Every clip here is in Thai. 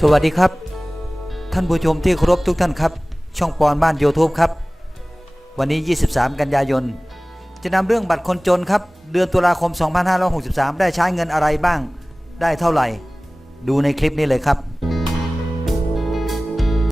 สวัสดีครับ ท่านผู้ชมที่เคารพทุกท่านครับ ช่องปอนบ้าน YouTube ครับ วันนี้ 23 กันยายน จะนำเรื่องบัตรคนจนครับ เดือนตุลาคม 2563 ได้ใช้เงินอะไรบ้าง ได้เท่าไหร่ ดูในคลิปนี้เลยครับ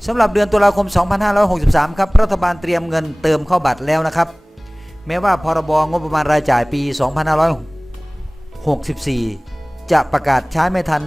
สำหรับเดือนตุลาคม 2563 ครับ รัฐบาลเตรียมเงินเติมเข้าบัตรแล้วนะครับ แม้ว่าพรบงบประมาณรายจ่ายปี 2564 จะประกาศใช้ไม่ทัน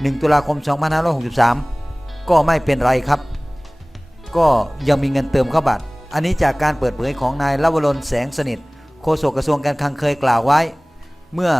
1 ตุลาคม 2563 ก็ไม่เป็นไรครับ ก็ยังมีเงินเติมเข้าบัตร อันนี้จากการเปิดเผยของนายลวรนแสงสนิทโฆษกกระทรวงการคลังเคยกล่าวไว้ เมื่อ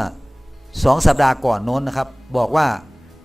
2 สัปดาห์ก่อนโน้นนะครับ บอกว่า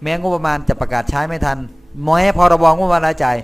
แม้งบประมาณจะประกาศใช้ไม่ทันแม้พรบงบประมาณรายจ่าย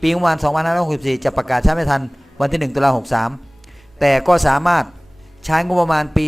ปีงบประมาณ 2564 จะประกาศใช้ไม่ทันวันที่ 1 ตุลา63 แต่ก็สามารถใช้งบประมาณปี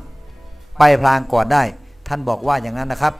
2563 ไปพลางก่อนได้ ท่านบอกว่าอย่างนั้นนะครับ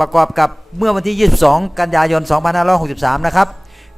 ประกอบกับเมื่อวันที่ 22 กันยายน 2563 นะครับ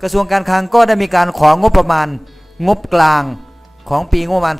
กระทรวงการคลังก็ได้มีการของงบประมาณงบกลางของปีงบประมาณ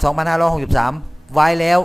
2563 ไว้แล้ว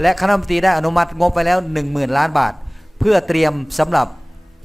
และคณะรัฐมนตรีได้อนุมัติงบไปแล้ว 10,000 ล้านบาท เพื่อเตรียมสำหรับ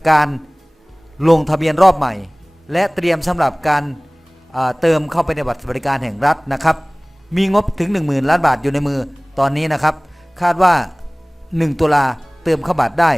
การลงทะเบียนรอบใหม่ และเตรียมสำหรับการเติมเข้าไปในบัตรสวัสดิการแห่งรัฐนะครับ มีงบถึง 10,000 ล้านบาทอยู่ในมือตอนนี้นะครับ คาดว่า 1 ตุลาเติมเข้าบัตรได้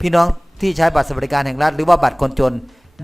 พี่น้องที่ใช้บัตรสวัสดิการแห่งรัฐ หรือว่าบัตรคนจน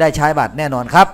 ได้ใช้บัตรแน่นอนครับ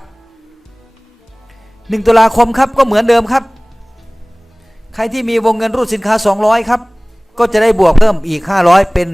1 ตุลาคมครับก็เหมือนเดิมครับ ใครที่มีวงเงินรูดสินค้า 200 ครับ ก็จะได้บวกเพิ่มอีก 500 เป็น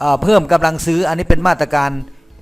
เอ่อเพิ่มกำลังซื้ออันนี้เป็นมาตรการ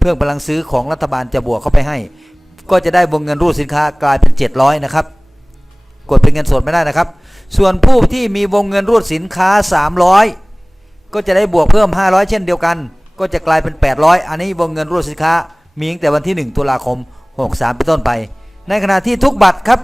เพิ่มกำลังซื้อของรัฐบาลจะบวกเข้าไปให้ ก็จะได้วงเงินรูดสินค้ากลายเป็น 700 นะครับ กดเป็นเงินสดไม่ได้นะครับ ส่วนผู้ที่มีวงเงินรูดสินค้า 300 ก็จะได้บวกเพิ่ม 500 เช่นเดียวกัน ก็จะกลายเป็น 800 อันนี้วงเงินรูดสินค้า มีตั้งแต่วันที่ 1 ตุลาคม 63 เป็นต้นไป ในขณะที่ทุกบัตรครับ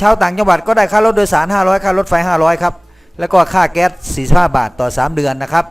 ชาวต่างจังหวัดก็ได้ค่ารถโดยสาร 500 ค่ารถไฟ 500 ครับ แล้วก็ค่าแก๊ส 45 บาทต่อ 3 เดือนนะครับ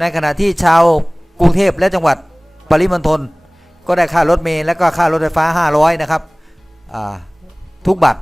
ในขณะที่ชาวกรุงเทพและจังหวัดปริมณฑลก็ได้ค่ารถเมล์และก็ค่ารถไฟฟ้า 500 นะครับทุกบัตร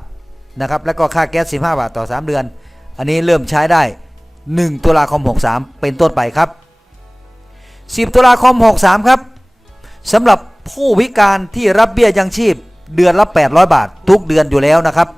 นะครับ แล้วก็ค่าแก๊ส 15 บาทต่อ 3 เดือน อันนี้เริ่มใช้ได้ 1 ตุลาคม 63 เป็นต้นไปครับ 10 ตุลาคม 63 ครับสำหรับผู้พิการที่รับเบี้ยยังชีพ เดือนละ 800 บาท ทุกเดือนอยู่แล้วนะครับ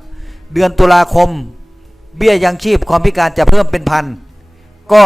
เดือนตุลาคมเบี้ยยังชีพความพิการจะเพิ่มเป็นพันก็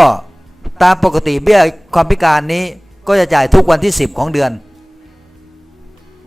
ตามปกติเบี้ยความพิการนี้ก็จะจ่ายทุกวันที่ 10 ของเดือน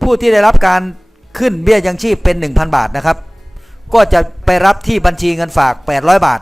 ผู้ที่ได้รับการขึ้นเบี้ยยังชีพเป็น 1,000 บาทนะครับ ก็จะไปรับที่บัญชีเงินฝาก 800 บาท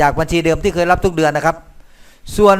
จากบัญชีเดิมที่เคยรับทุกเดือนนะครับ ส่วน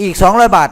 อีก 200 บาท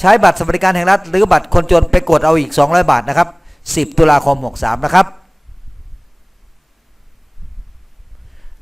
ใช้บัตรสวัสดิการแห่งรัฐ หรือบัตรคนจนไปกดเอาอีก 200 บาทนะครับ 10 ตุลาคม 63 นะครับ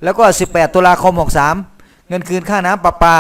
แล้วก็ 18 ตุลาคม 63 เงินคืนค่าน้ำประปา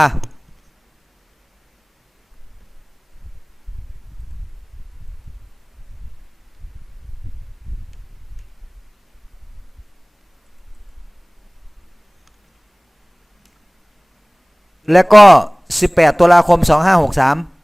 และก็ 18 ตุลาคม 2563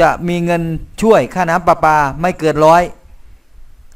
จะมีเงินช่วยค่าน้ำประปาไม่เกินร้อย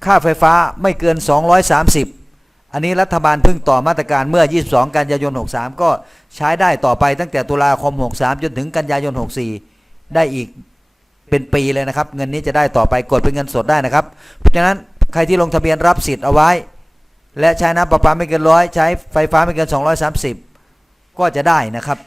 ค่าไฟฟ้าไม่เกิน 230 อันนี้รัฐบาลเพิ่งต่อมาตรการเมื่อ 22 กันยายน 63 ก็ใช้ได้ต่อไปตั้งแต่ตุลาคม 63 จนถึงกันยายน 64 ได้อีกเป็นปีเลยนะครับ เงินนี้จะได้ต่อไปกดเป็นเงินสดได้นะครับ เพราะฉะนั้นใครที่ลงทะเบียนรับสิทธิ์เอาไว้ และใช้น้ำประปาไม่เกินร้อยใช้ไฟฟ้าไม่เกิน 230 ก็จะได้นะครับ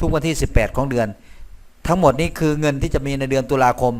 ทุกวันที่ 18 ของเดือน ทั้งหมดนี้คือเงินที่จะมีในเดือนตุลาคม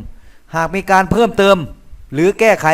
หากมีการเพิ่มเติม หรือแก้ไข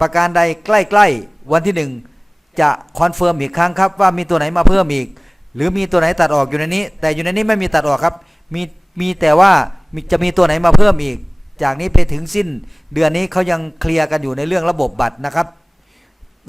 ประการใดใกล้ๆวันที่ 1 จะคอนเฟิร์มอีกครั้งครับว่ามีตัวไหนมาเพิ่มอีก หรือมีตัวไหนตัดออกอยู่ในนี้ แต่อยู่ในนี้ไม่มีตัดออกครับ มีมีแต่ว่าจะมีตัวไหนมาเพิ่มอีก จากนี้ไปถึงสิ้น เดือนนี้เขายังเคลียร์กันอยู่ในเรื่องระบบบัตรนะครับ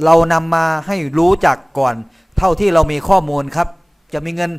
เรานำมาให้รู้จักก่อน เท่าที่เรามีข้อมูลครับ จะมีเงิน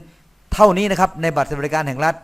เท่านี้นะครับในบัตรสวัสดิการแห่งรัฐ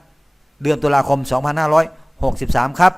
เดือนตุลาคม 2563 ครับ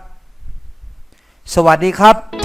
สวัสดีครับ